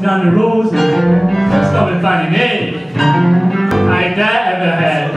down the road, stopping finding me. I ain't that ever had.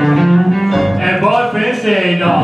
And boyfriend said, no,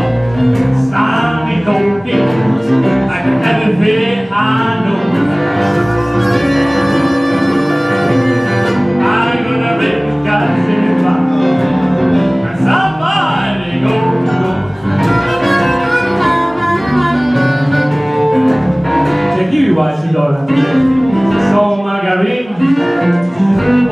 cocaine. I can never feel it, I know.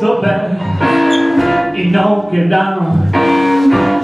So bad, it don't get down.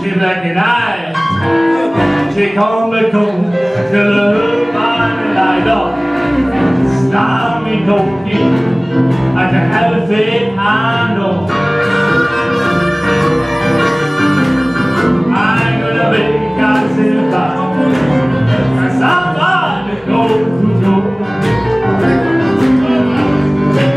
She black and I, she come back home to the body I don't. Stop me talking, I can have a thing I know.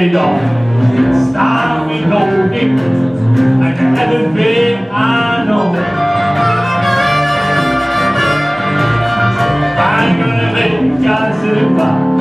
way down. Start with no game, like everything I know. I'm gonna make us a